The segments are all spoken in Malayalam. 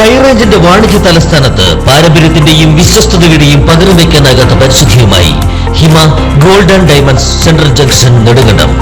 ഹൈറേഞ്ചിന്റെ വാണിജ്യ തലസ്ഥാനത്ത് പാരമ്പര്യത്തിന്റെയും വിശ്വസ്തതയുടെയും പകരം വയ്ക്കാനാകാത്ത പരിശുദ്ധിയുമായി Hima golden diamonds central junction Nedumkandam.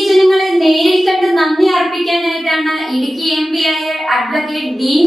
ജനങ്ങളെ നന്ദി ആയ അഡ്വക്കേറ്റ് ഡീൻ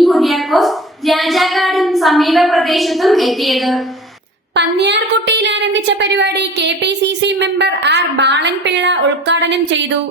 പന്നിയാർകുട്ടിയിൽ ആരംഭിച്ച പരിപാടി K P C C member R Balanpillai ഉദ്ഘാടനം ചെയ്തു.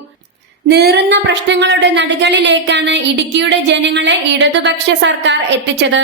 നീറുന്ന പ്രശ്നങ്ങളുടെ നടുകളിലേക്കാണ് ഇടുക്കിയുടെ ജനങ്ങളെ ഇടതുപക്ഷ സർക്കാർ എത്തിച്ചത്.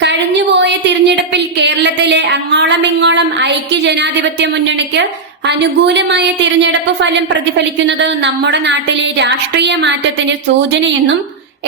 കഴിഞ്ഞുപോയ തിരഞ്ഞെടുപ്പിൽ കേരളത്തിലെ അങ്ങോളമിങ്ങോളം ഐക്യ ജനാധിപത്യ മുന്നണിക്ക് അനുകൂലമായ തിരഞ്ഞെടുപ്പ് ഫലം പ്രതിഫലിക്കുന്നത് നമ്മുടെ നാട്ടിലെ രാഷ്ട്രീയ മാറ്റത്തിന് സൂചനയെന്നും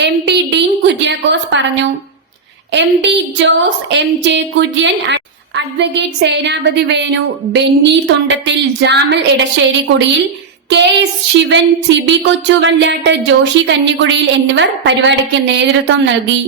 എം പി ഡീൻ കുര്യാക്കോസ് പറഞ്ഞു. M P Jose M J Kurian advocate Senapathi Venu Benny Thondathil Jamal Edasseri കുടിയിൽ ശിവൻ സിബി കൊച്ചുവള്ളിയാട്ട് ജോഷി കന്നിക്കുടിയിൽ എന്നിവർ പരിപാടിക്ക് നേതൃത്വം നൽകി.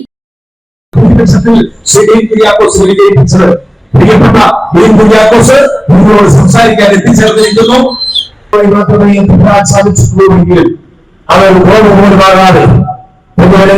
നിങ്ങളോട്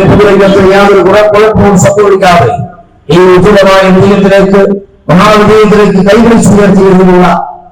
ഈ ഉചിതമായ വിജയത്തിലേക്ക് മഹാവിജയത്തിലേക്ക് കൈപിടിച്ചു ഉയർത്തിയിരുന്നുള്ള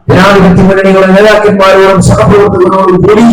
ജനാധിപത്യ മുന്നണികളെ നേതാക്കന്മാരോടും സഹപ്രവർത്തകരോടും കൂടി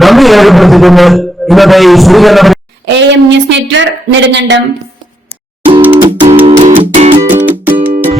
നന്ദി രേഖപ്പെടുത്തിക്കൊണ്ട് ഇന്നത്തെ ഈ സ്വീകരണ A M news network Nedumkandam.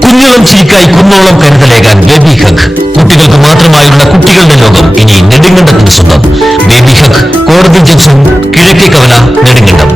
കുഞ്ഞോളം ചിരിക്കായി കുന്നോളം കരുതലേകാൻ ബേബി ഹക്ക് കുട്ടികൾക്ക് മാത്രമായുള്ള കുട്ടികളുടെ ലോകം ഇനി നെടുങ്കണ്ടത്തിന് സ്വന്തം. ബേബി ഹക്ക് കോടതി ജംഗ്ഷൻ കിഴക്കേ കവല നെടുങ്കണ്ടം.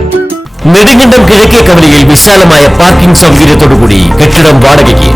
നെടുങ്കണ്ടം കിഴക്കേ കവലയിൽ വിശാലമായ പാർക്കിംഗ് സൗകര്യത്തോടുകൂടി കെട്ടിടം വാടകയ്ക്ക്.